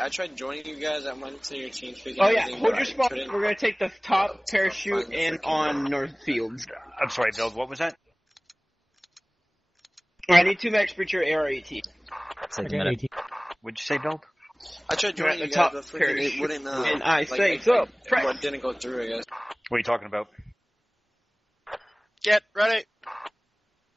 I tried joining you guys. I went to your TeamSpeak. and Oh yeah, hold your I spot. couldn't- We're gonna take the top parachute in on North Fields. I'm sorry, Bill. What was that? I need two max breacher AR-AT. Take I a got minute. 18. What'd you say, Bill? I tried You're joining at you the guys, top but freaking it parachute, wouldn't. Uh, and I like, say I- so. Press. What didn't go through? I guess. What are you talking about? Get ready.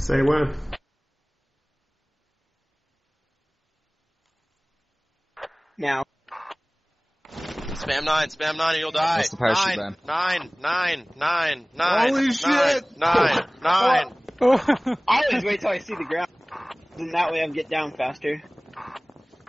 Say when. Now, Spam nine, spam nine, or you'll die. That's the parachute nine, ban. nine, nine, nine, nine. Holy nine, shit! Nine, nine. I always wait till I see the ground. Then that way I get down faster.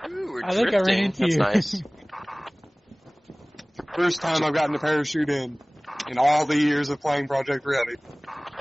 Ooh, we're I think I ran drifting. into That's you. nice. First time I've gotten a parachute in in all the years of playing Project Reality.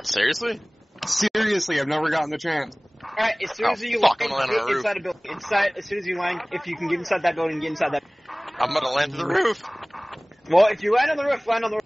Seriously? Seriously, I've never gotten the chance. Alright, as soon Oh, as you fuck, land, I'm gonna land on get a roof. inside a building. Inside, as soon as you land, if you can get inside that building, get inside that. I'm gonna land on the roof. Well, if you land on the roof, land on the roof.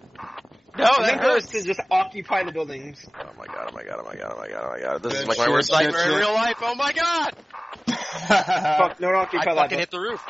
No, the that main goal is hurts. to just occupy the buildings. Oh my god, oh my god, oh my god, oh my god, oh my god. This is like my worst shit, nightmare in real life. Oh my god! Fuck, no, don't occupy I that fucking building. hit the roof.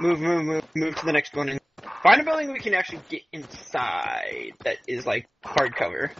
Move, move, move, move to the next building. Find a building we can actually get inside that is like hardcover.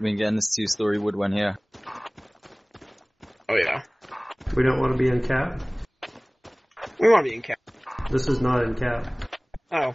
We can get in this two-story wood one here. Oh yeah. We don't want to be in cap. We want to be in cap. This is not in cap. Oh.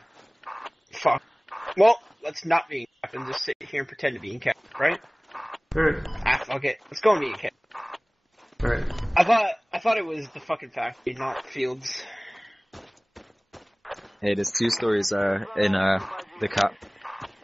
Fuck. Well, let's not be in cap and just sit here and pretend to be in cap, right? Alright, Ah, fuck it. Let's go and be in cap. alright. I thought I thought it was the fucking factory, not fields. Hey, there's two stories uh, in uh, the cap.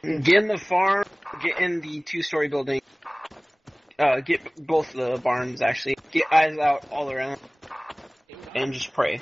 Get in the farm. Get in the two-story building. Uh, get both the barns actually. Get eyes out all around, and just pray.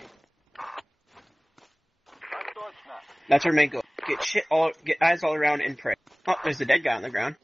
That's our main goal. Get shit all, get eyes all around and pray. Oh, there's a dead guy on the ground.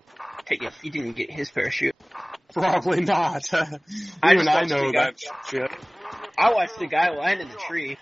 Take it. He didn't get his parachute. Probably not. I Even I know that shit. I watched the guy land in the tree.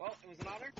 Well, it was an honor.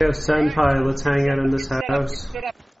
Yeah, Senpai, let's hang out in this Get house.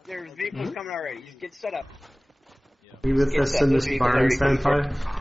Get set up. There's mm-hmm. vehicles coming already. Just get set up. Be with Get us set, in those this vehicles barn, already coming Senpai.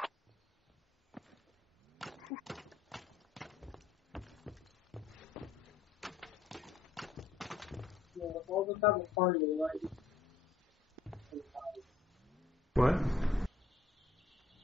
What?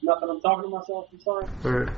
Nothing. I'm talking to myself. I'm sorry. Alright.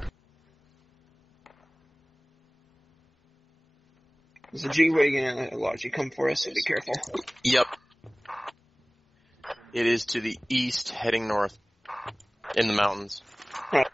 There's a G-Wagon and a Logi come for us, so be careful. Yep. It is to the east, heading north. In the mountains. Right.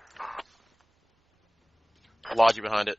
Logi behind it.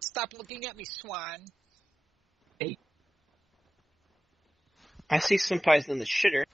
Stop looking at me, swine. I see Senpai's in the shitter.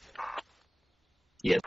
Yeah.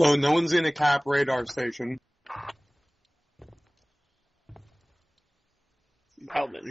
So no one's in a cap radar station. Alvin.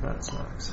That sucks.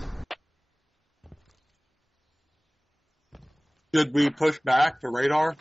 Should we push back to radar?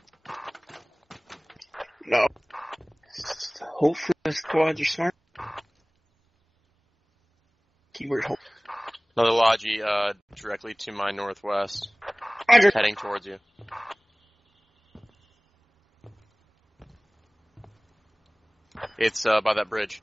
No. Hopefully the squads are smart. Keyword hope. Another Logi, uh, directly to my northwest. Roger. Heading towards you. It's, uh, by that bridge.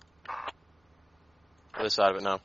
Other side of it now.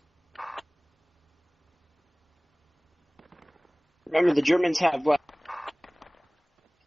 Remember the Germans have black.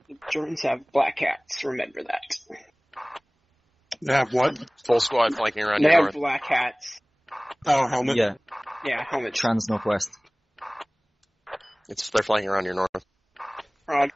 The Germans have black hats. Remember that. They have what? Full squad flanking around They have north. black hats. Oh, helmet. Yeah, Yeah, helmets. trans northwest. It's, they're flanking around your north. Rod,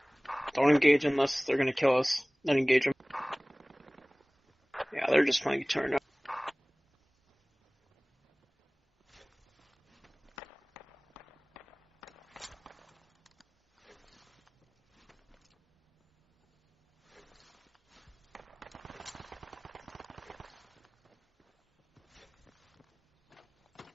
don't engage unless they're gonna kill us. Then engage them. They're just playing turn up.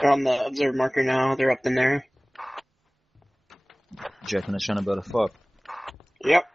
They're on the observe marker now. They're up in there. Do you reckon they're trying to build a fuck. Yep.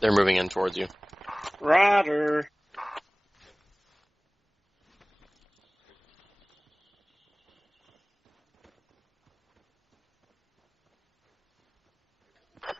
They're moving in towards you. Roger.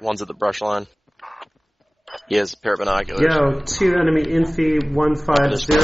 One's at the brush line. He has a pair of binoculars. Yo, two enemy infi 150,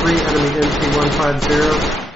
three enemy infi 150.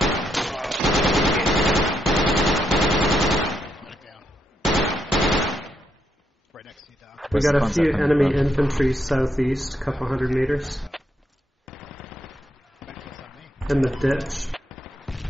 Right next to you, Doc. We Where's got a few enemy from? infantry southeast, a couple hundred meters. Back to on me. In the ditch.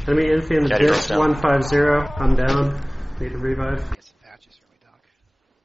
Enemy infantry in the Caddy ditch, 150. I'm down. Need to revive. Get some patches for me, Doc.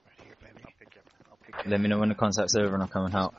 Right here, baby. I'll pick you up. I'll pick you Let me know when the contact's over and I'll come and help.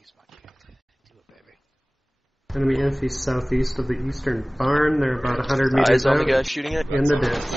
Use my kit. Do it, baby. Enemy infantry southeast of the eastern barn. They're about 100 meters Eyes on out. the guy shooting it. In the ditch.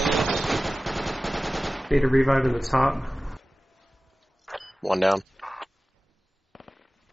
Need to revive in the top. One down.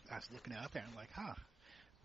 I was looking up there and I'm like, huh,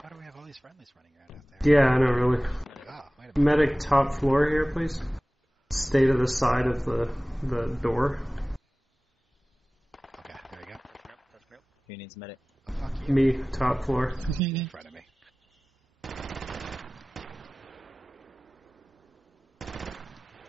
why do we have all these friendlies running around out there? Yeah, I know, really. Oh, wait a minute. Medic top floor here, please. Stay to the side of the the door. Okay, there you go. Who needs medic? Oh, fuck you. Me, top floor. In front of me.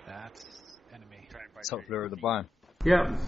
That's enemy. Top floor of the barn. Yep.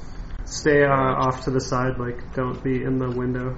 Stay uh, off to the side, like don't be in the window.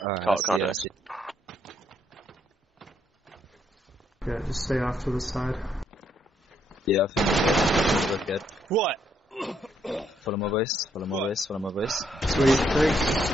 Alright, Call I it see, I contact. Yeah, just stay off to the side. Yeah, I think we're good. good. What? Follow my voice, follow my voice, follow my voice. Sweet, thanks.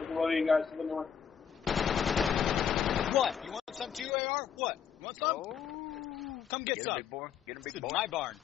Which one of you guys to the north? What? You want some too, AR? What? You want some? Oh. Come get, Get some. him, big boy. Get him, This big is boy. my barn.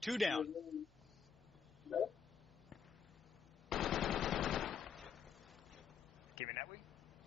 Two down. Give me that way.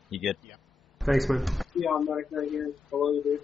You good? Thanks, man. Yeah, I'm medic right here below you, dude.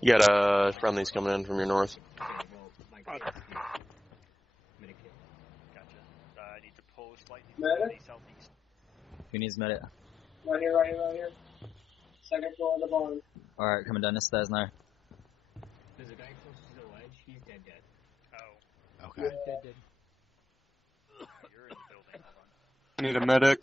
You got uh friendlies coming in from your north. Gotcha. Uh, I need to pull slightly Medic? southeast. Who needs medic? Right here, right here, right here. Second floor of the barn. Alright, coming down the stairs now. There's a guy close to the ledge? He's dead dead. Oh, Okay. you're in the building. I need a medic.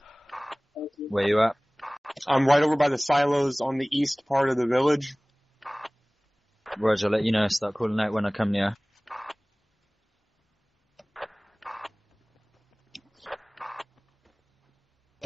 Thank you. Where you at? I'm right over by the silos on the east part of the village. Roger, I'll let you know. Start calling out when I come near.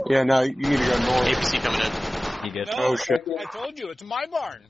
Yeah, no, you need to go north. APC coming in. You good? No, Oh shit. I told you, it's my barn.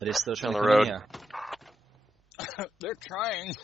Are they still trying On to the come road. in? They're trying.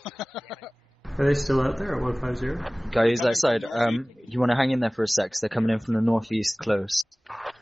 Are they still out there at 150? Guy who's outside, um, you want to hang in there for a sec. they're coming in from the northeast close.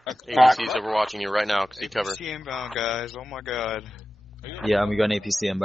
APC's overwatching you right now. because See cover. APC inbound, guys. Oh my god. Yeah, and we got an APC in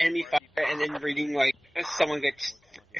enemy fire and then reading like someone gets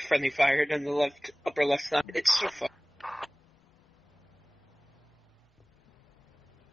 friendly fired on the left upper left side. It's so fun.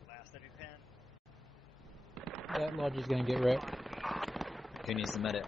Last enemy pen. That lodge is gonna get wrecked. Who needs the medic?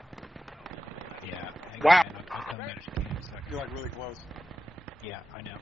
Yeah. Wow. man. I'll, I'll come in in a second. You're like really close. Yeah, I know.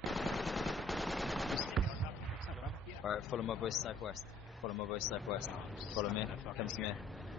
Alright, follow my voice southwest. Follow my voice southwest. Follow me. Come to me.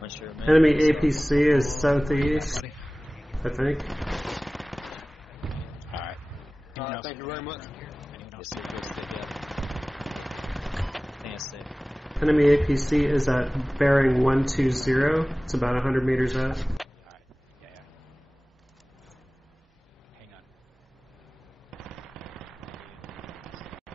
Once you're me. Enemy APC is southeast, I think. Alright. Uh, Anyone thank you very much. Anyone else? Yes, sir, yes, sir, yeah. I think it's safe. Enemy APC is at bearing 120. It's about 100 meters out. Alright. Yeah, yeah. Hang on.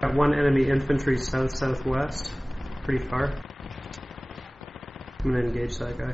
Got one enemy infantry south southwest, pretty far. I'm gonna engage that guy.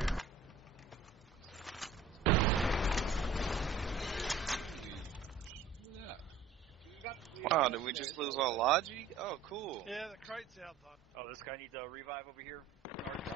Wow, did we just lose our logic? Oh, cool. Yeah, the kite's out. Oh, this guy needs a revive over here. Nards.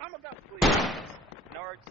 I'm about to leave. Nards.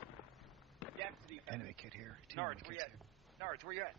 Enemy kid here. Two Nards, enemy where you at? Nards, where you at?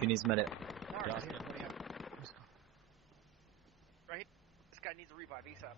Who needs medic? Nards, here. Here, what do you have? right here. This guy needs a revive ASAP.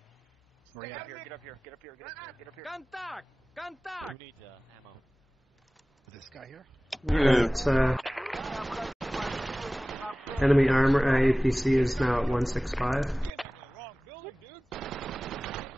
Where Get up here, get up here, get up here, get up here, get up here. Contact! Contact! Who needs uh, ammo? This guy here? It's, uh, enemy armor uh, APC is now at 165.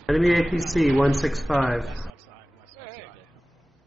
Enemy APC 165. West outside, west outside.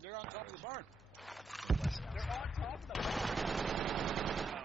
They're on top of the barn. West outside. Oh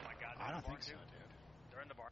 my god. I don't they're think in the so, barn, dude. too. They're in the barn.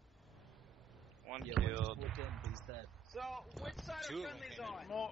One Yeah, killed. look in, he's dead. So, which side Two are of them friendlies came on? More.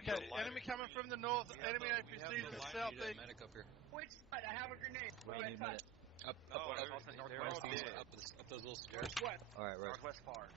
Okay, enemy coming from the north, enemy APC to the south. They, medic up here. Which side? I have a grenade. Where do you need? Up, up, Oh, up, they're up, northwest. up, up those little stairs. Northwest. Alright, right. Northwest far.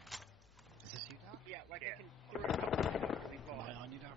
Is this you, Doc? Yeah, like Yeah. I can throw it. Am I on you, Doc?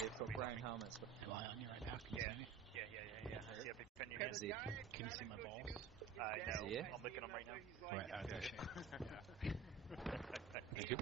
They've got brown helmets. But Am I on you right now? Can you Yeah. see me? Yeah, yeah, yeah, yeah. See, I've been defending Okay, you. See. the guy, Can you see my balls? goes to- I know. See it? I'm licking them right now. Right, I appreciate it. Thank you.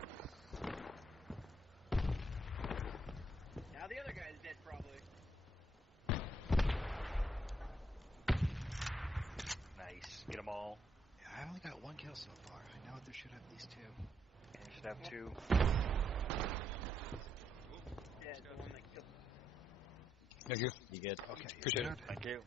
Now the other guy's dead, probably. Nice. Get them all. Yeah, I only got one kill so far. I know there should have at least two. And you should have two. Yeah, the one that killed. Thank you. you good? Okay, you Appreciate it. Thank you.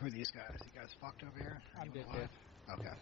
Who are these guys? You guys fucked over here? Are I'm you good, alive? Okay.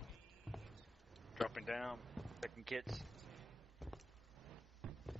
Dropping down. Checking kits.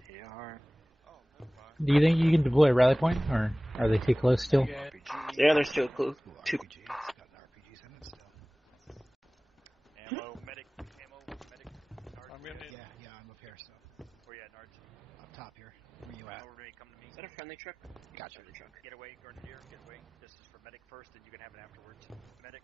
Here are Oh, never. Do you think you can deploy a rally point, or are they too close still? Yeah, they're still close. Oh, Ooh, Two. RPG. It's got an RPGs in it still. Ammo, medic, ammo, medic. Nards, I'm gonna need. Yeah, yeah, I'm up here, so. Where you at, Nards? Up top here. Where you at? Over to me, come to me. Is that a friendly truck? Gotcha. Friendly truck. Get away, Grenadier, get away. This is for medic first, and you can have it afterwards. Medic.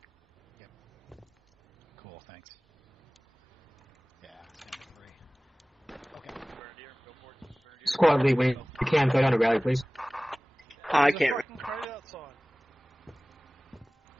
Cool, thanks. Yeah, it's gonna be free. Okay. Grenadier, go for it. Grenadier. Squad lead, when you can, go down to rally, please. Uh, I There's can't. fucking outside.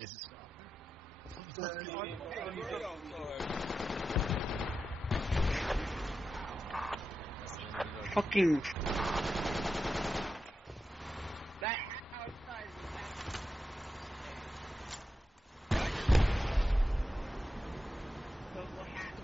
Is it still Fucking. That outside is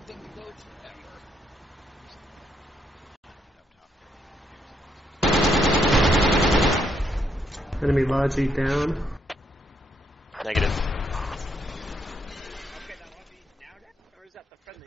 Enemy Logi down. Negative. Okay, that one be now dead? Or is that down. Negative.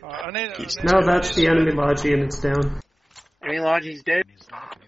Alright, I need. I need No, that's the enemy Logi and it's down. Enemy Logi's dead.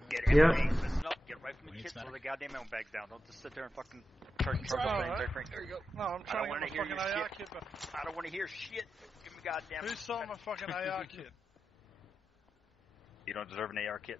Get Yeah. everything. Listen up. Get right from the We need kits. Throw the goddamn ammo bags down. Don't just sit there and fucking turn turn Oh, uh. There you go. No, I'm don't trying to wanna get hear my fucking AR shit. kit. But I don't want to hear shit. Give me goddamn. who saw my fucking AR kit? You don't deserve an AR kit.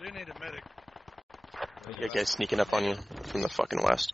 Do need a medic. You got guys sneaking up on you from the fucking west.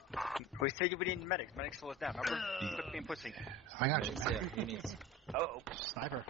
We said we need medics. Medics slow us down. Remember? Uh, Quit being pussy. I got you, Yeah, man. he needs. Oh. Sniper.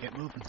Get moving.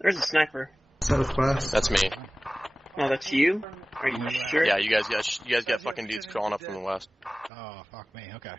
There's a sniper. Southwest. That's me. Oh, that's you? Are you sure? Yeah, you guys got you guys got fucking dudes crawling up from the west, Oh, fuck me. Okay.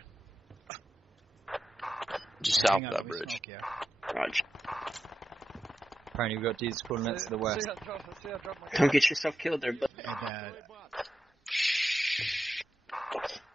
Just Hang south of that bridge. smoke, yeah. Roger. Apparently we've got these coordinates to the west. See, I dropped, see, I dropped my Don't get yourself killed there, but And, uh,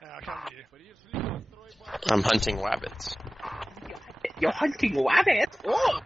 Yeah, I'll come to you. I'm hunting rabbits. you're hunting rabbits. Oh.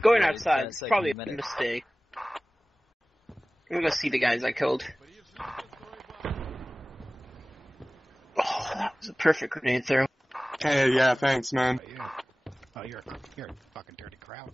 Going outside that's is probably a a mistake. I'm gonna go see the guys I killed. Oh, that was a perfect grenade throw. Hey, yeah, thanks, man. oh, you're, oh, you're, a- you're a fucking dirty crowd.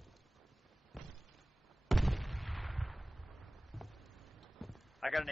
I got an.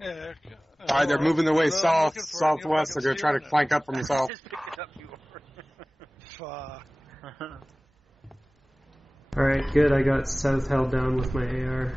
Yeah. All right, they're moving their way I'm south, looking for a new southwest. They're gonna try to flank up from the south. Just picked it up, you Fuck. Alright, good. I got south held down with my AR.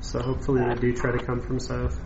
So hopefully they do try to come from south.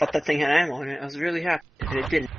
thought that thing had ammo in it. I was really happy but it didn't.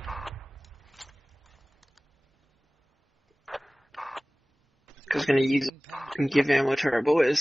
I was gonna use it and give ammo to our boys.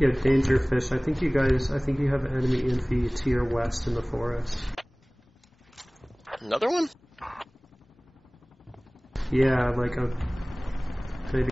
Yeah, danger fish. I think you guys, I think you have enemy in the to your west in the forest. Another one? Yeah, like a maybe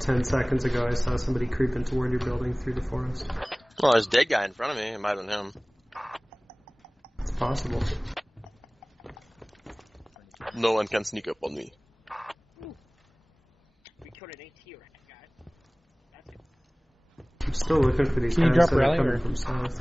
ten seconds ago, I saw somebody creeping toward your building through the forest. Well, there's a dead guy in front of me. It might have been him. It's possible. No one can sneak up on me. We killed an AT right, guys. That's it. I'm still looking for these Can you guys drop that are rally coming or- from south.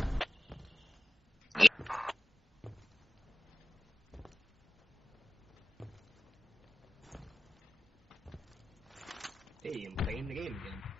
Hey, I'm playing the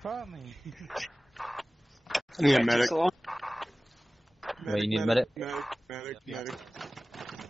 game again. Follow me. I need a Right, medic. just Well, you need a medic? Medic, medic, Yeah. medic.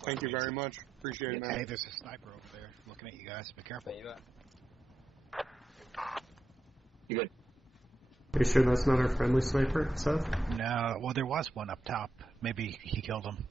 Thank you very much. Appreciate it, man. Hey, there's a sniper over there looking at you guys. Be careful. You good? Are you sure that's not our friendly sniper, Seth? No, well, there was one up top. Maybe he killed him.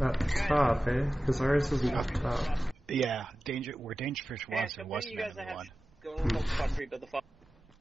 Up top, eh? Because ours isn't up top. Yeah, danger. Where Dangerfish was, so there was do an you guys enemy one. Go focus on three, but the fuck.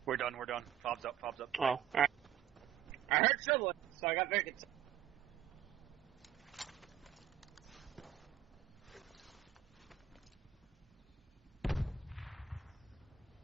We're done, we're done. Fob's up, fob's up. Oh, alright. I heard trouble, so I got very concerned.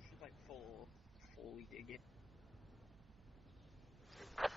She's like full, fully digging.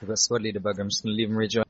I've got squad leader bug. I'm just gonna leave him rejoin.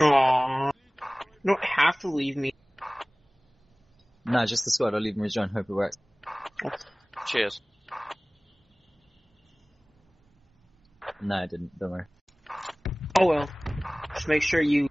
Aww. You don't have to leave me. Nah, just the squad. I'll leave him rejoin. Hope it works. Cheers. Nah, I didn't. Don't worry. Oh well. Just make sure you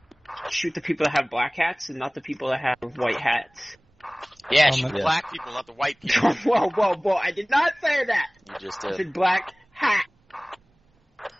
shoot the people that have black hats and not the people that have white hats. Yeah, Um, shoot yeah. black people, not the white people. whoa, whoa, whoa, I did not say that! You just I did. said black hat.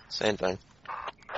Same thing.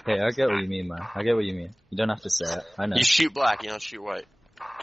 Hey, I get what you mean, man. I get what you mean. You don't have to say it. I know. You shoot black, you don't shoot white.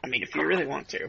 I mean, if you really want to.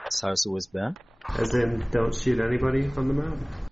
That's how it's always been. As in, don't shoot anybody on the map.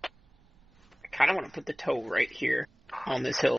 I kind of want to put the toe right here on this hill.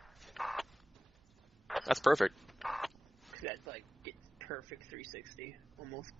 That's perfect. that's like, it's perfect 360, almost.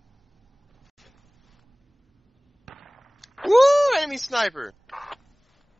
Woo! Enemy sniper!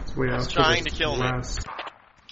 It's way He's off to trying to kill me. west.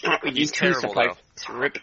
Oh, uh, we He's terrible, though. rip.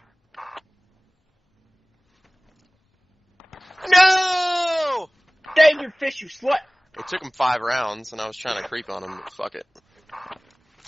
No! Danger fish, you slut! It took him five rounds, and I was trying to creep on him, but fuck it.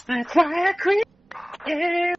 That's why I quit. Yeah.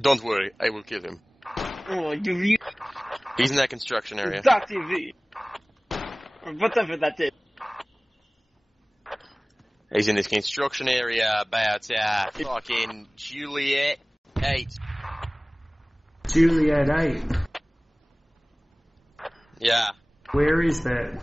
Don't worry, I will kill him. Oh, you you He's in that construction area. Dot TV. Or whatever that is. He's in this construction area about, uh, fucking Juliet 8. Juliet 8. Yeah. Where is that?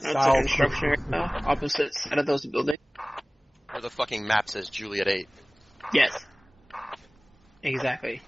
That's a construction area, opposite side of those buildings. Where the fucking map says Juliet 8. Yes. Exactly.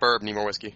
Burb, need more whiskey.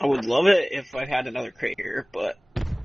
I would love it if I had another crate here, but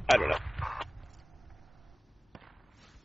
I don't know.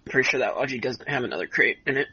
I'm pretty sure that Logi doesn't have another crate in it.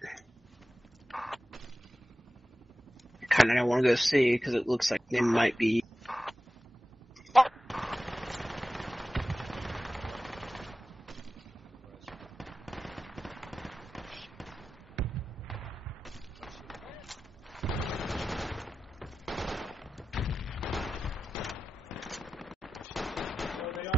Kinda I want to go see because it looks like they might be.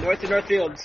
North to Northfields.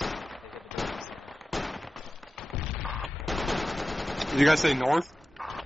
Did you guys say north?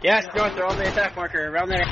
Yes, north. They're on the attack marker. Around there.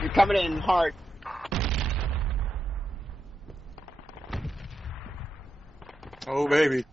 You're coming in hard. Oh, baby.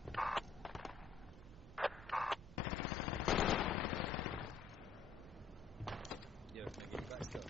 Yep, yep, I'm still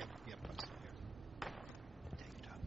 here. Take your time.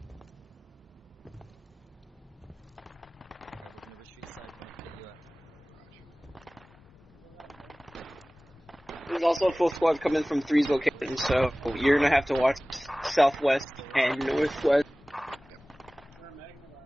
There's also a full squad coming from three's location, so you're gonna have to watch southwest and northwest.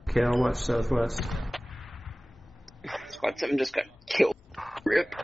Okay, I'll watch southwest. Squad seven just got killed. Rip.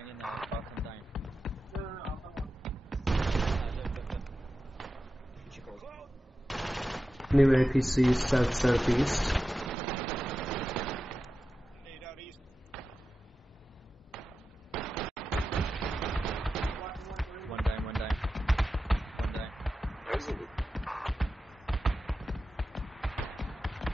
New APC south southeast.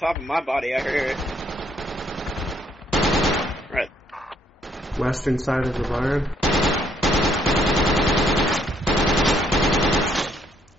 Top of my body. I hear it. Right. Western side of the barn.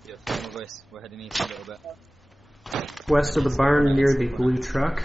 Yeah, follow my voice. We're heading east a little bit. West of the barn near the blue truck.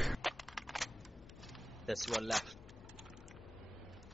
There's one left.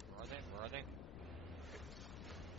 Where are they? Where are they?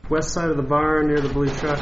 West side of the barn near the blue truck.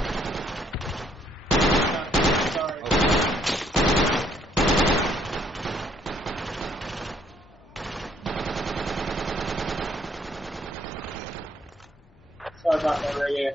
Sorry about that, Ray.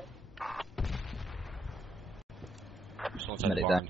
Medic down.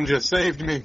Someone just saved me.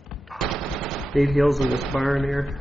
Eight heals in this barn here.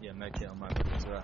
Yeah, medkit on my book as well.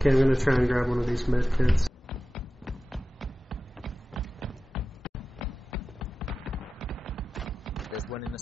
Okay, I'm gonna try and grab one of these med kits.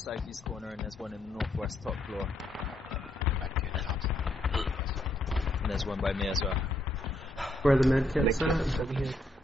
Southeast corner and there's one in the northwest top floor. And there's one by me as well. Where are the med kits at?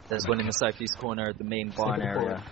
There's one in the southeast corner, the main barn area.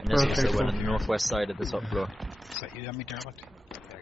And there's Okay, also one on the northwest side of the top floor. Is that you me, Dermot? Yeah.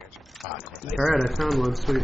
Ah. Alright, I found one. Sweet.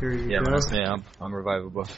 Here you Yeah, go. man, that's me. I'm, I'm revivable.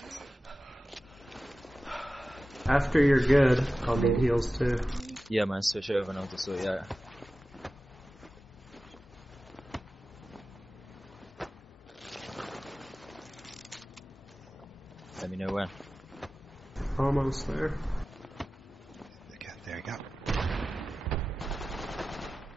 After you're good, I'll need heals too. Yeah, man, switch over and I'll just sort you out. Let me know when. Almost there. There you go.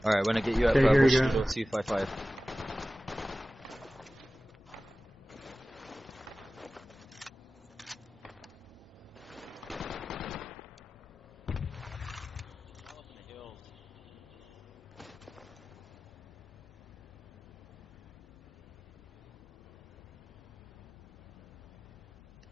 Alright, when I get you up, Okay, uh, here watch you go. 255.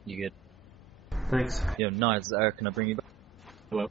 You good? Thanks. Yo, nice. Uh, can I bring you back? Hello.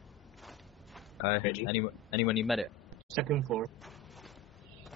Uh, Ready? anyone, anyone you met it? Second floor.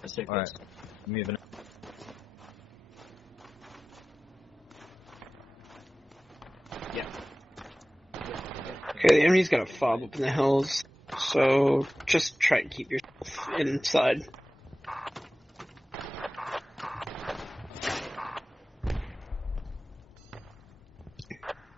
That's it. Alright, moving. Yeah. Okay, the enemy's got a fob up in the hills, so just try and keep yourself inside.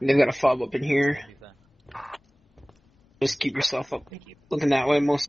They've got a fob up in here. Just keep yourself up, looking that way most.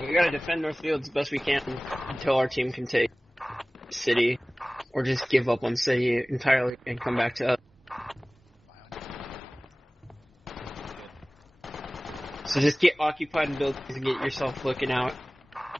We gotta defend Northfield as best we can until our team can take city, or just give up on city entirely and come back to us. So just get occupied and buildings and get yourself looking out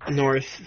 north.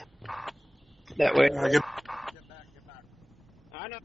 That way. I get I know.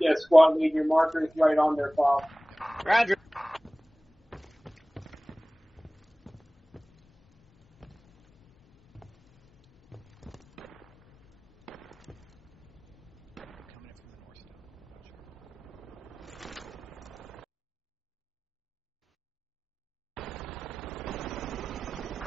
Yeah, squad lead, your marker is right on their file. Roger. Coming in from the north now. Not sure.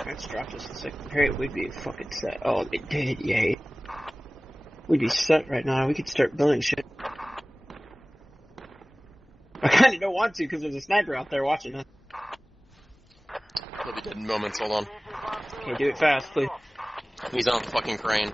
Let's drop this in second period. We'd be fucking set. Oh, they did, yay. We'd be set right now. We could start building shit. I kinda don't want to because there's a sniper out there watching us. He'll be dead in moments, hold on. Okay, do it fast, please. He's on a fucking crane.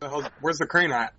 the hell's- where's the crane at?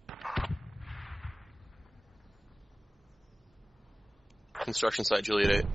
Construction site, Juliet 8.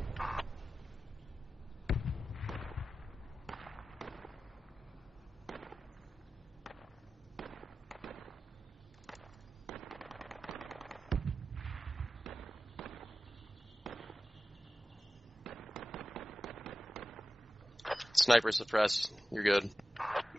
Sniper suppress. You're good.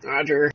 Roger.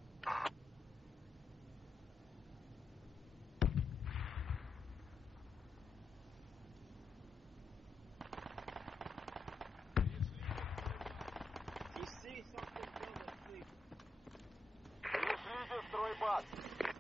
You see something, build it, please.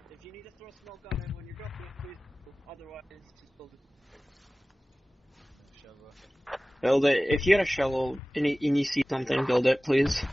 If you need to throw smoke on it when you're dropping it, please. Otherwise, just build it. Build it. If you got a shovel and you, and you see something, build it, please.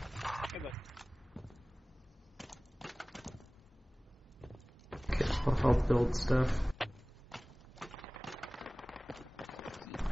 Okay, I'll help build stuff.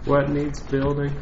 What needs building?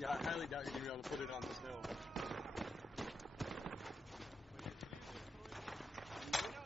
Yeah, I highly doubt you're gonna be able to put it on this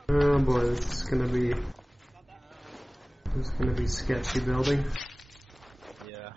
hill. Oh boy, this is gonna be. This is gonna be sketchy building. Yeah.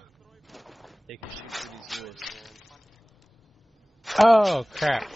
They can shoot through these walls. Oh crap!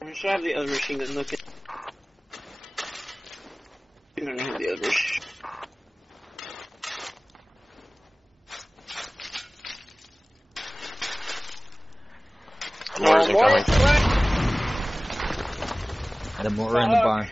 I should have the other machine gun looking. I don't have the other machine. Mortars Oh, more incoming. sweat! And a mortar in the Fuck. barn.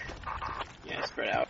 Yeah, spread out.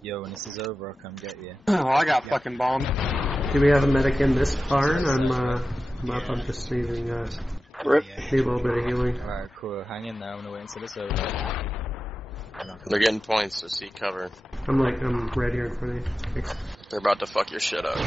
Yo, when this is over, I'll come get you. well, I got fucking bombed. Do we have a medic in this barn? I'm uh, I'm up. I'm just needing uh, Rip. need a little bit of healing. Alright, cool. Hang in there. I'm gonna wait until it's over. They're getting points, so seek cover. I'm like I'm right here in front of you. Thanks. They're about to fuck your shit up.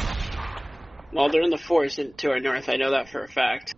Well, they're in the forest in, to our north. I know that for a fact.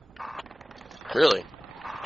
Really?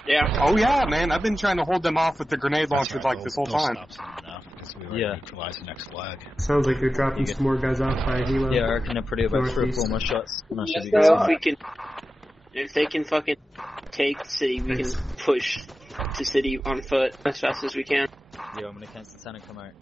Yeah. Oh yeah, man. I've been trying to hold them off with the grenade That's launcher right, like this whole time. stop soon enough because we already Yeah. neutralized the next flag. Sounds like you're dropping You get- some more guys off by Hilo. Yeah, I reckon they're pretty about three or four Northeast. more shots. And I should be So if we can, if they can fucking take the city, we Thanks. can push to city on foot as fast as we can. Yeah, I'm gonna cancel 10 and come out.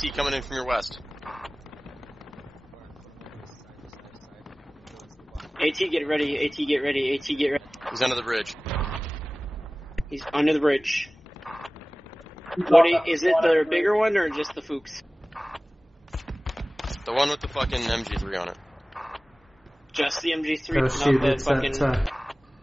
APC coming in from your west. At get ready. At get ready. At get ready. He's under the bridge. He's under the bridge. What i- is it? The bigger one or just the Fuchs? The one with the fucking MG3 on it. Just the MG3, Oh not shoot, the it's fucking. at uh,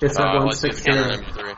it's at Uh, let's see 160. can on MG3.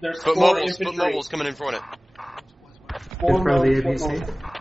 There's Foot four mobiles, foot infantry. mobiles coming in front of it. Four In front of the mobiles, APC.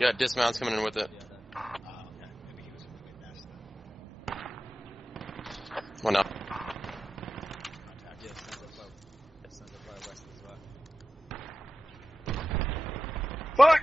Mobiles. Yeah, dismounts coming in with it. Oh, okay. Maybe he was moving past them. Well, no. Yeah, stand up by, stand up by west as well. Fuck!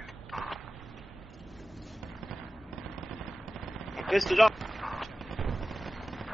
I pissed it up.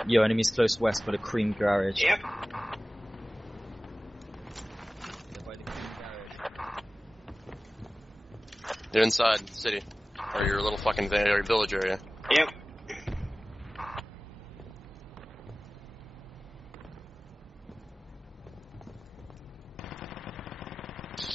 Yo, enemies close west by the cream garage. Yep. They're by the cream garage. They're inside the city. Or your little fucking va- or your village area. Yep.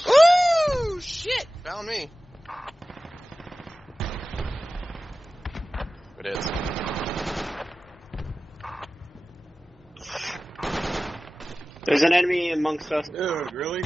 Ooh, shit! Found me. It is. There's an enemy amongst us. Ugh, really?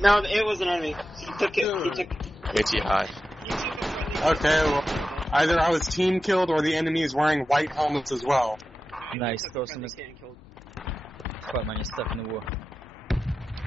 No, it was an enemy. He took it. He took. AT high. He took a friendly- Okay, well, either I was team killed or the enemy is wearing white helmets as well. Nice, He took throw a friendly some- can killed. Fuck man, you're stuck in the wall.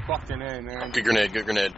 Fucking A, man. Good grenade, good grenade.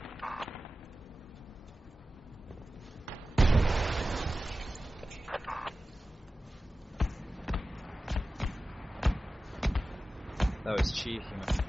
That was cheeky, man.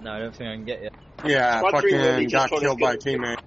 No, I don't think I can get you. Yeah, Squad fucking got killed by a teammate.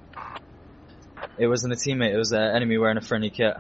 It wasn't a teammate, it was an enemy wearing a friendly kit.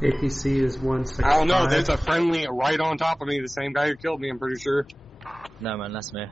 APC is 165. I don't know, there's a friendly right on top of me, the same guy who killed me, I'm pretty sure. No man, that's me.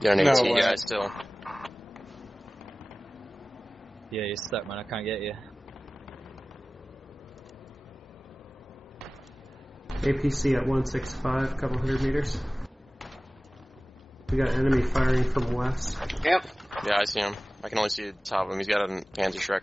You're an No AT way. guy still. Yeah, you're stuck, man. I can't get you. APC at 165, couple hundred meters. We got enemy firing from west. Yep. Yeah, I see him. I can only see the top of him. He's got a Panzerschreck.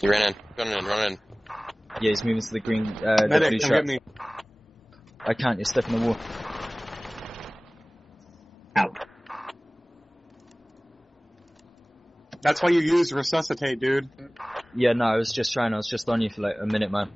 He ran in. Running in, running in. Yeah, he's moving to the green, uh, the Medic, blue come get me. I can't. You're stuck in the wall. Out. That's why you use resuscitate, dude. Yeah, no, I was just trying. I was just on you for like a minute, man.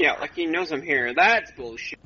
Yeah, like he knows I'm here. That's bullshit.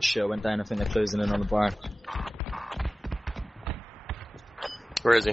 Shit went down. I think they're closing in on the barn. Where is he?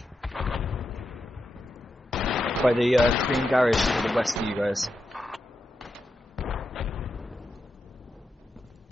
By the uh, green garage to the west of you guys.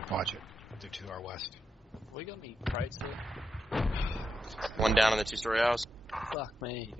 Watch it. They're to our west. We got any crates here? One down in the two-story house. Fuck me.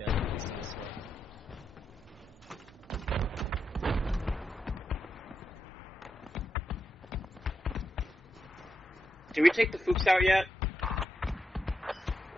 Did we take the Fuchs out yet?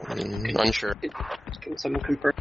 Mm, unsure. Can someone confirm?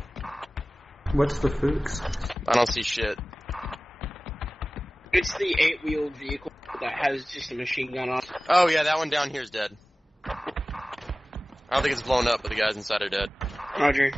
What's the Fuchs? I don't see shit. It's the eight-wheeled vehicle that has just a machine gun on. it. Oh yeah, that one down here is dead. I don't think it's blown up, but the guys inside are dead. Roger.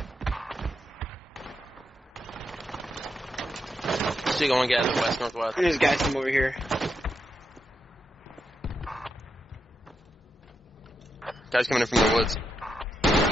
See one guy in the west northwest. And there's guys from over here. Guys coming in from the woods.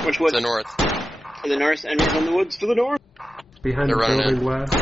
Which woods? To the north. To the north, enemies on the woods to the north. Behind They're the running building in. west.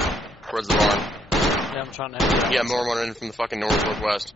Towards the barn. Yeah, I'm trying to. Yeah, more running in from the fucking north northwest.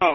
Oh.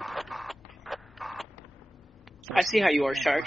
I see how you are, Shark.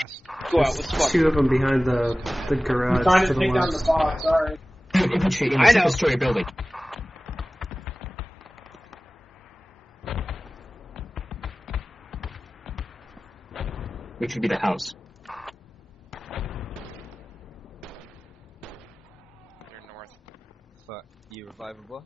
Go out with squad. Two of them behind the the garage trying to to the take down the west. boss, sorry. Infantry in I the know. second story building. Which would be the house. You're north. Fuck. You revivable?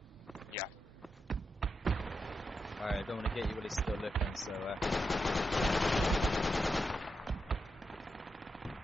Yeah. Alright, I don't want to get you while he's still looking, so uh...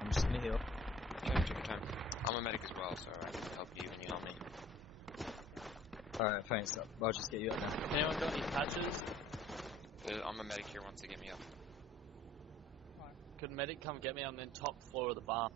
I'm just gonna heal. Okay, take your time. I'm a medic as well, so I can help you when you help me. Alright, thanks. I'll just get you up now. Anyone got any patches? Uh, I'm a medic here once they get me up. Could medic come get me on the top floor of the barn?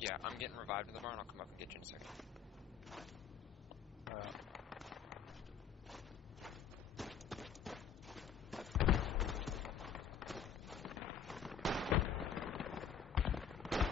Yeah, I'm getting revived in the barn. I'll come up and get you in a second. Alright.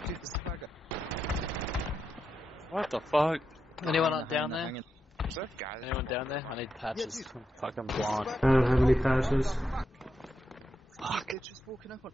Dude, this bugger. What the fuck? Anyone Hang up down on, there? hang on. There guys? Anyone down there? I need patches. I'm fucking blind. I don't have any patches. Fuck. They're just walking up on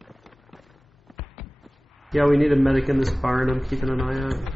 Yeah, we need a medic in this barn. I'm keeping an eye out. Dead,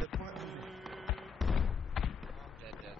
dead.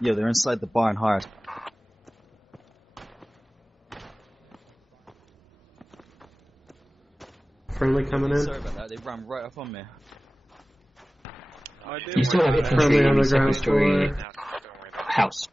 Yeah, they're inside the barn hard. Friendly coming in. Sorry about that, they ran right up on me. I You still have infantry Friendly in on the the second ground story floor. No, don't worry about it. house.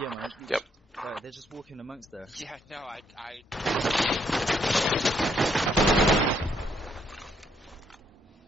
Yeah, man. Yep. Right, they're just walking amongst there. Yeah, no, I, I,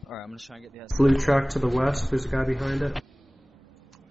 Alright, I'm gonna try and get the outside. Blue truck to the west. There's a guy behind it.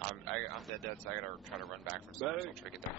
I'm, I, I'm dead, dead, so I gotta try to run back from somewhere. So I'll try to get there.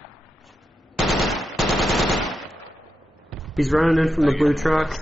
He's running in from the blue truck.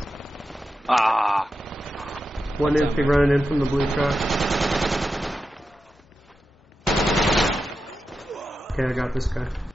Ah! One infantry running in from the blue truck. Okay, I got this guy.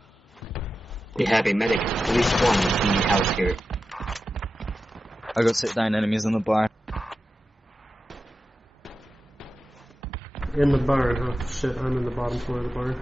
We have a medic, at least one, in the house here. I got sit down enemies in the barn. In the barn. Oh shit, I'm in the bottom floor of the barn.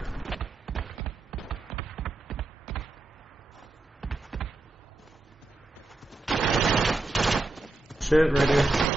Shit, right here.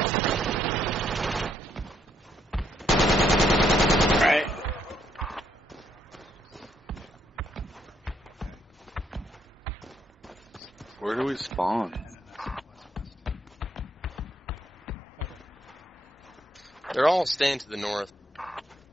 They're all staying to the north.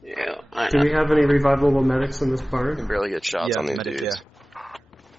Yeah, I Do know. we have any revivable medics in this You barn? can barely get shots Yeah, on these medic, dudes.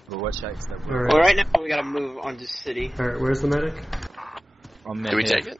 But watch out, 'cause they're Alright. Well, right now we gotta move on to city. Alright, where's the medic? on Do we take it?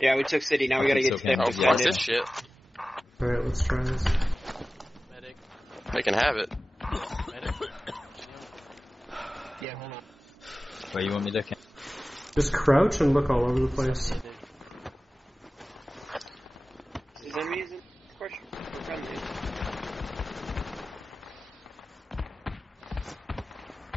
Yeah, we took city. Now we I gotta think get so, to them. Oh, Can't- fuck yeah. this shit. Alright, let's try this. Medic. They can have it. Medic. Yeah, hold on. Where you want me looking? Just crouch and look all over the place. Is enemies in question? Or friendly?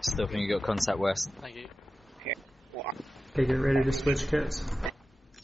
Still think you got contact west. Thank you. Okay. Okay, get ready to switch kits.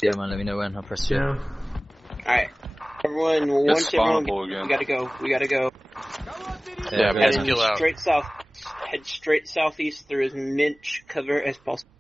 Yeah, man, let me know when. I'll press you. Yeah. Alright. Everyone, once everyone, we gotta go. We gotta go. Yeah, we Head gotta in kill out. straight south. Head straight southeast through as much cover as possible.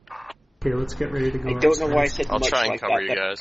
Okay, let's get ready to go I don't know why I upstairs. said I'll much try and like cover that. you guys.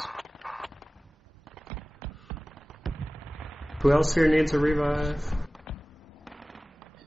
Who else here needs a revive?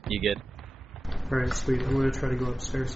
You good? Alright, sweet. I'm gonna try to go upstairs.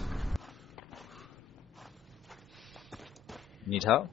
Need help?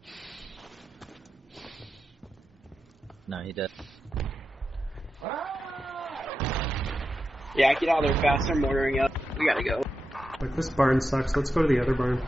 No, he did. Yeah, get out of there fast. They're mortaring up. We gotta go. Like, this barn sucks. Let's go to the other barn.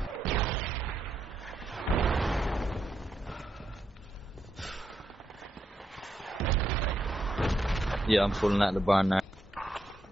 Yeah, I'm pulling out the barn now.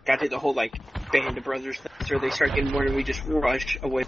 Got to do the whole like band of brothers thing, so they start getting mortared. We just rush away.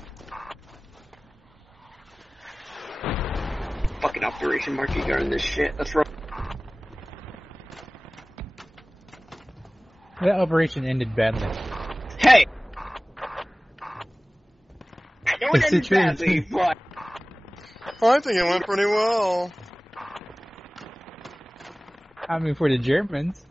Fucking Operation Market Garden, this shit. Let's run. That operation ended badly. Hey! I know it the ended badly, but I think it went pretty well. I mean, for the Germans.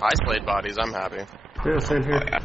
I slayed bodies, I'm happy. Yeah, same here.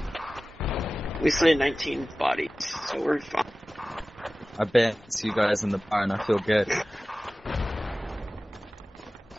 we slayed 19 bodies, so we're fine. I bet it's you guys in the barn. I feel good.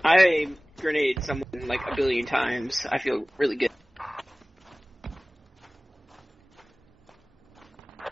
I grenade someone like a billion times. I feel really good.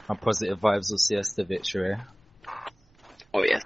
My positive vibes will see us to victory. Oh yes.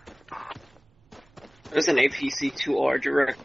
There's an APC-2R direct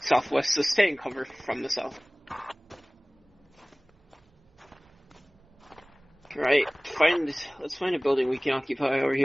southwest, so stay in cover from the south. Right, find let's find a building we can occupy over here.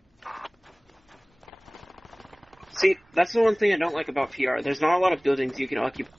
See, that's the one thing I don't like about PR. There's not a lot of buildings you can occupy.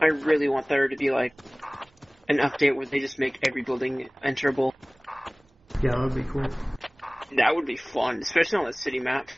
I really want there to be like an update where they just make every building enterable. Yeah, that would be cool. That would be fun, especially on the city map.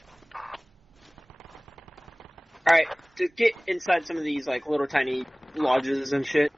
Alright, to get inside some of these like little tiny lodges and shit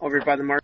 over by the market.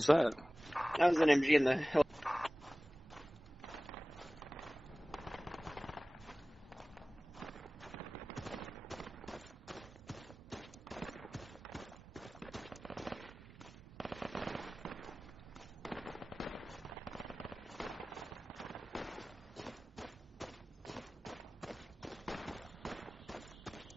Was that? That was an MG in the hill.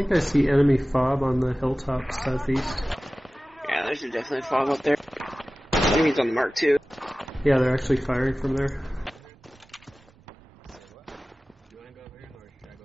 Think I see enemy fob on the hilltop southeast. Yeah, there's a definitely fob up there. Enemies on the mark too. Yeah, they're actually firing from there.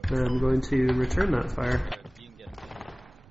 I'm going to return that fire.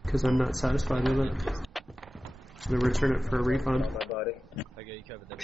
Because I'm not satisfied with it. I'm going to return it for a refund. Okay, you covered the.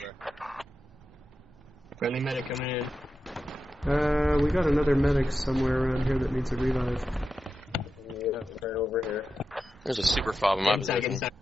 Friendly medic coming in. Uh, we got another medic somewhere around here that needs a revive. Yeah, right over here. There's a super fob in my Inside, position. inside.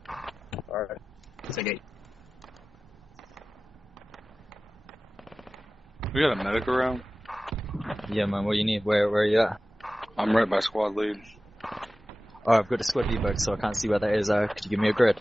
Alright. Inside gate. We got a medic around. Yeah, man. What you need? Where Where are you at? I'm right by squad lead. Oh, I've got a squad debug, so I can't see where that is. Uh, could you give me a grid?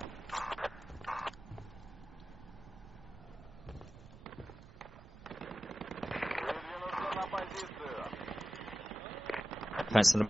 Thanks to the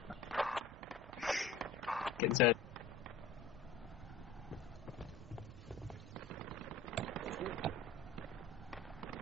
Get inside.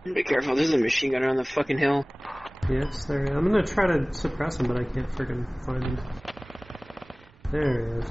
Be careful, there's a machine gunner on the fucking hill. Yes, there. I'm gonna try to suppress him, but I can't friggin' find him. There he is.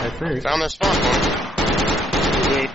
I think. Found their spawn point. Yeah.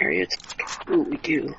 Area. Ooh, we do.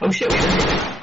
Oh shit, we did it.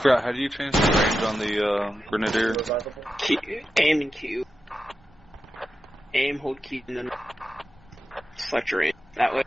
I forgot, how do you change the range on the uh, Grenadier? Q, aim and Q. Aim, hold key, and then select your aim. That way.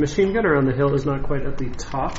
Machine gunner on the hill is not quite at the top.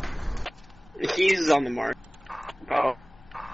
He's on the mark. Oh,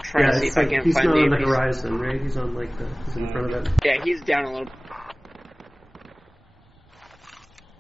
trying yeah, to see it's if I like can he's find not on the the. horizon, right? He's on like the he's in front of it. Yeah, he's down a little.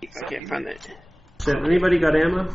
If I can't find it. Shit, anybody got ammo?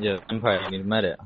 Yeah, Empire, you need a medic.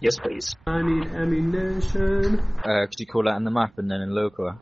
Yes, please. I need ammunition. Uh, could you call that in the map and then in local?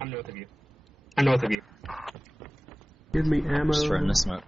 I'm north of you. I'm north of you. Give me ammo. Just throw in the smoke.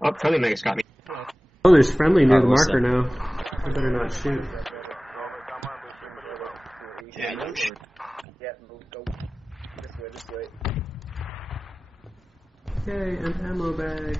Oh, friendly medic's got me. Oh, there's friendly near Oh, the what's marker now. I better not shoot. Yeah, don't shoot. Yeah, move, go. This way, this way. Yay, an ammo bag.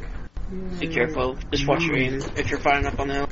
Be careful. Just watch your aim if you're firing up on the hill.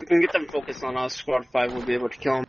We can get them focused on us. Squad 5 will be able to kill them.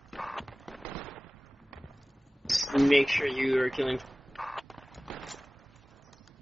Just make sure you are killing.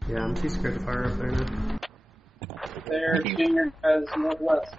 Yeah, I'm too scared to fire up there now. There, junior guys northwest.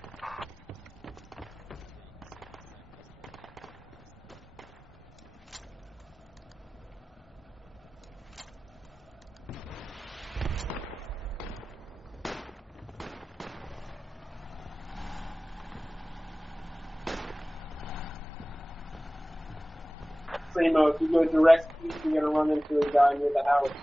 Primo, if you go direct east, you're gonna run into a guy near the house.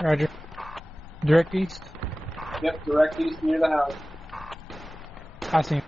Roger. Direct east. Yep, direct east near the house. I see.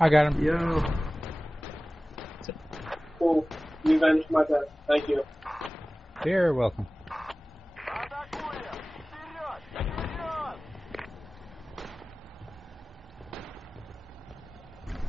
I got him. Yo. Cool. You avenged my death. Thank you. You're welcome.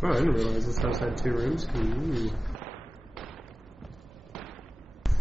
Oh, I didn't realize this house had two rooms. Ooh.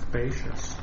Spacious.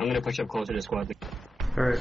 I'm gonna push up closer to squad. Alright.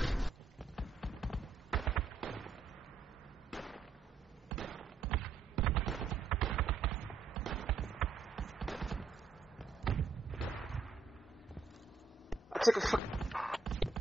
I took a fuck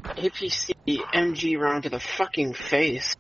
APC MG round to the fucking face.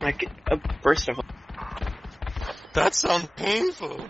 Like a burst of. That sounds painful.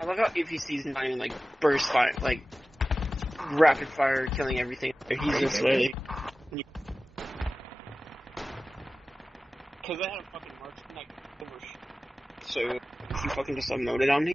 I love how APC's not even like burst fire, like rapid fire killing everything. He's just like. Cause I had a fucking marksman like over. So he fucking just unloaded on me.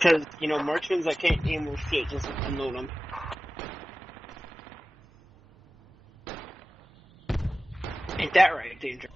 Cause you know marksmen's that can't aim or shit just unload them. Ain't that right, Danger?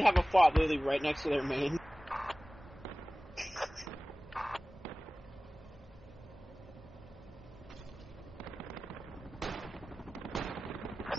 We have a plot literally right next to their main.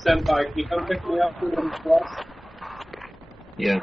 Senpai, can you come pick me up from the bus? Yeah.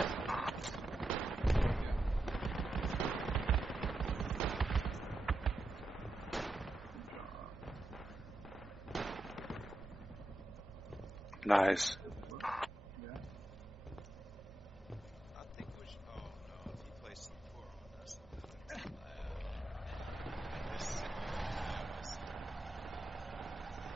Nice.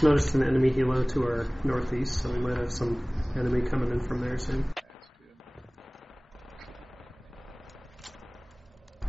Just noticed an enemy helo to our northeast, so we might have some enemy coming in from there soon.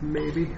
Maybe.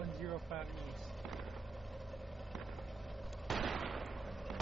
One zero five east.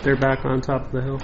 They're back on top of the hill.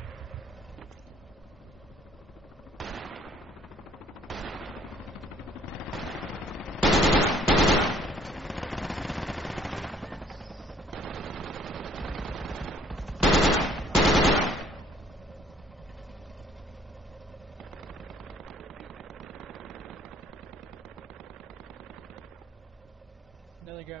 Another guy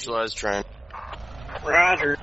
zero. Train. Roger.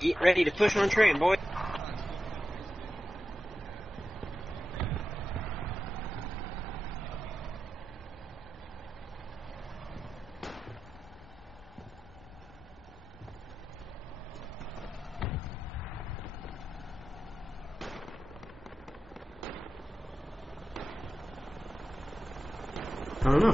Get ready to push on train, boy.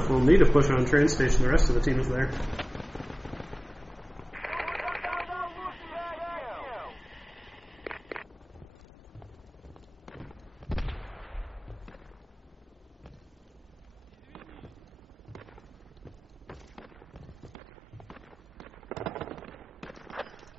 We'll need to push on train station. The rest of the team is there.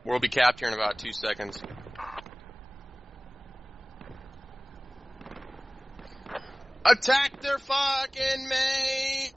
We'll be capped here in about two seconds. Attack their fucking main!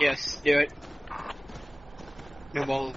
Yes, do it. No balls.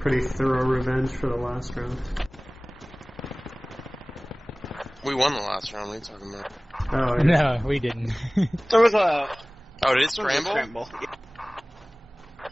Pretty thorough revenge for the last round. We won the last round. What are you talking about? Oh, yeah. No, we didn't. There was a Oh, did it a scramble? scramble.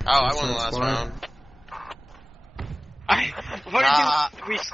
Oh, I won the last smart. round. I, funny thing,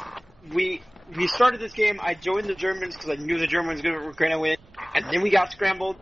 we we we started this game. I joined the Germans because I knew the Germans were going to win, and then we got scrambled,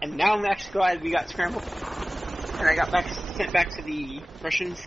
and now I'm actually glad we got scrambled, and I got back sent back to the Russians.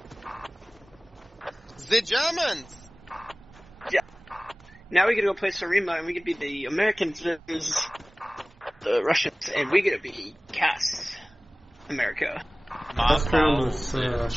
The Germans! Yeah. Now we get to go play Saaremaa, and we could be the Americans versus the Russians, and we get to be Cass America. Last round was uh,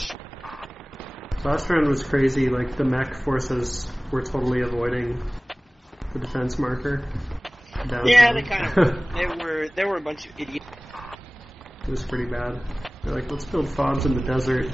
last round was crazy. Like the mech forces were totally avoiding the defense marker. Downtown. Yeah, they kind of they were There were a bunch of idiots. it was pretty bad. They're like, let's build fobs in the desert.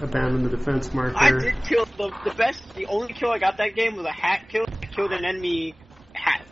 Abandon the defense marker. I did kill the the best. The only kill I got that game was a hat kill. I killed an enemy hat.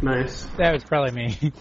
Nice. That was probably me.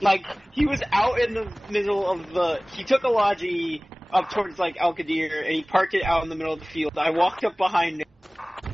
Like he was out in the middle of the. He took a logi up towards like Al Qadir and he parked it out in the middle of the field. I walked up behind him,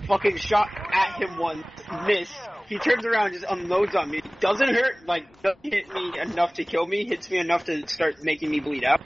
fucking shot at him once, missed. He turns around, just unloads on me. Doesn't hurt, like doesn't hit me enough to kill me. Hits me enough to start making me bleed out.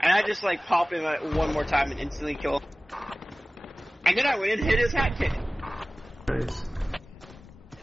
And I just like pop him one more time and instantly kill him. And then I went and hit his hat kick. Nice.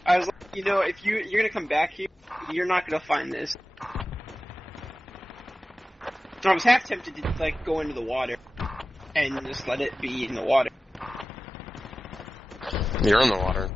I was like, you know, if you you're gonna come back here, you're not gonna find this. I was half tempted to like go into the water and just let it be in the water. You're in the water.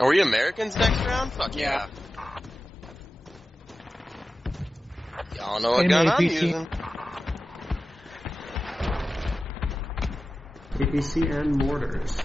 Are we Americans next round? Fuck yeah. Y'all know what gun I'm NAPC. using. APC and mortars.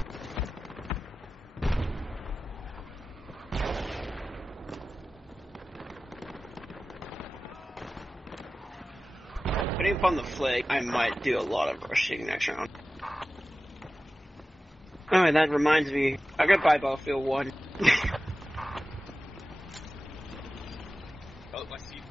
Putting upon the flag, I might do a lot of rushing next round. And that reminds me, I got buy Battlefield 1.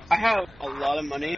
I have a lot of money,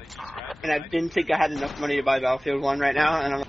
and I didn't think I had enough money to buy Battlefield 1 right now, and I'm,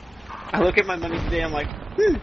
I look at my money today, I'm like, hmm,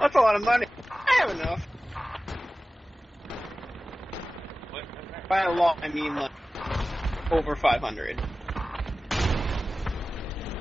that's a lot of money. I have enough. By a lot, I mean like over 500.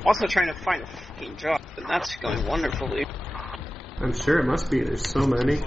Also trying to find a fucking job, and that's going wonderfully. I'm sure it must be. There's so many,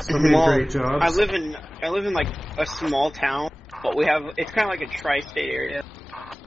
so many Well, great jobs. I live in I live in like a small town, but we have it's kind of like a tri-state area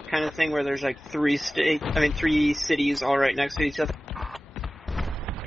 kind of thing where there's like three state I mean three cities all right next to each other.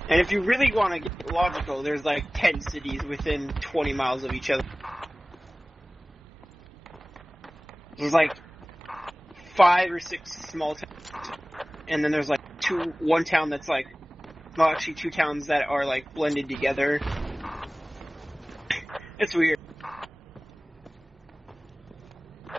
And if you really want to get logical, there's like 10 cities within 20 miles of each other. There's like five or six small towns, and then there's like two, one town that's like, well, actually two towns that are like blended together. It's weird.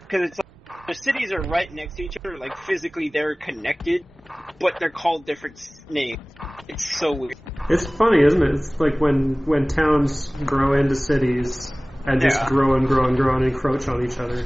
Because it's like, the cities are right next to each other, like physically they're connected, but they're called different names. It's so weird. It's funny, isn't it? It's like when when towns grow into cities and just Yeah. grow and grow and grow and encroach on each other.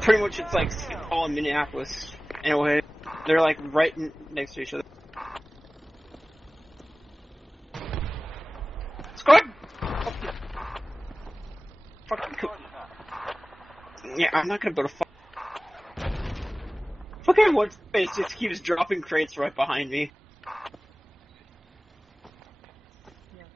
Pretty much it's like St. Paul and Minneapolis in a way. They're like right next to each other. Squad! Fucking cool. Yeah, I'm not gonna build a fuck. Look at what face just keeps dropping crates right behind me.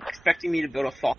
Expecting me to build a fall.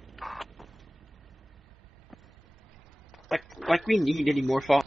Like, like we need any more fall.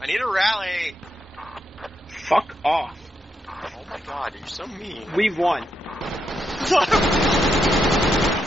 I need a rally. Fuck off. Oh my god, you're so mean. We've won.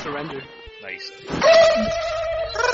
Surrender. Nice.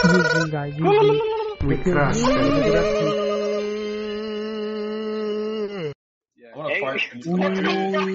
We crashed. What the fuck?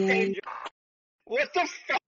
What the fuck?